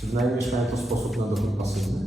Czy wynajem mieszkania to sposób na dochód pasywny?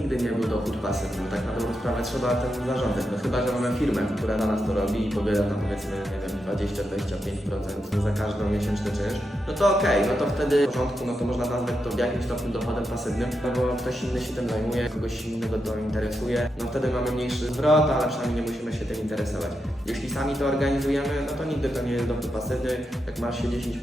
Nigdy nie był dochód pasywny. Tak na dobrą sprawę trzeba tym zarządzać. No chyba, że mamy firmę, która na nas to robi i pobiera tam powiedzmy, nie wiem, 20-25% za każdy miesięczny czynsz, no to okej, no to wtedy w porządku, no to można nazwać to w jakimś stopniu dochodem pasywnym, no bo ktoś inny się tym zajmuje, kogoś innego to interesuje, no wtedy mamy mniejszy zwrot, ale przynajmniej nie musimy się tym interesować. Jeśli sami to organizujemy, no to nigdy to nie jest dochód pasywny. Jak masz się 10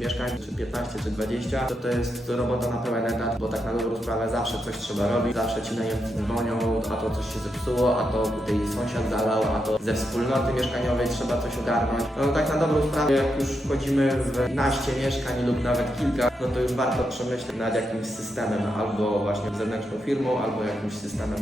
mieszkań, czy 15, czy 20, to to jest robota na pełen etat, bo tak na dobrą sprawę zawsze coś trzeba robić, zawsze ci najemcy dzwonią, a to coś się zepsuło, a to tutaj sąsiad zalał, a to ze wspólnoty mieszkaniowej trzeba coś ogarnąć. No tak na dobrą sprawę, jak już wchodzimy w naście mieszkań lub nawet kilka, no to już warto przemyśleć nad jakimś systemem, albo właśnie zewnętrzną firmą, albo jakimś systemem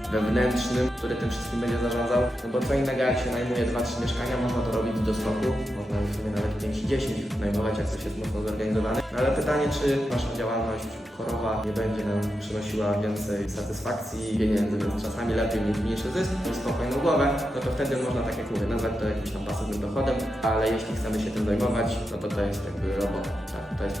wewnętrznym, który tym wszystkim będzie zarządzał. No bo co innego jak się najmuje 2-3 mieszkania, można to do stoku, można w sumie nawet 5 i 10 najmować, jak coś jest mocno zorganizowane. No ale pytanie, czy nasza działalność choroba nie będzie nam przynosiła więcej satysfakcji, pieniędzy, więc czasami lepiej mieć mniejszy zysk, mieć spokojną głowę, no to wtedy można, tak jak mówię, nazwać to jakimś tam pasywnym dochodem, ale jeśli chcemy się tym zajmować, no to to jest jakby robota, tak? to jest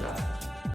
praca.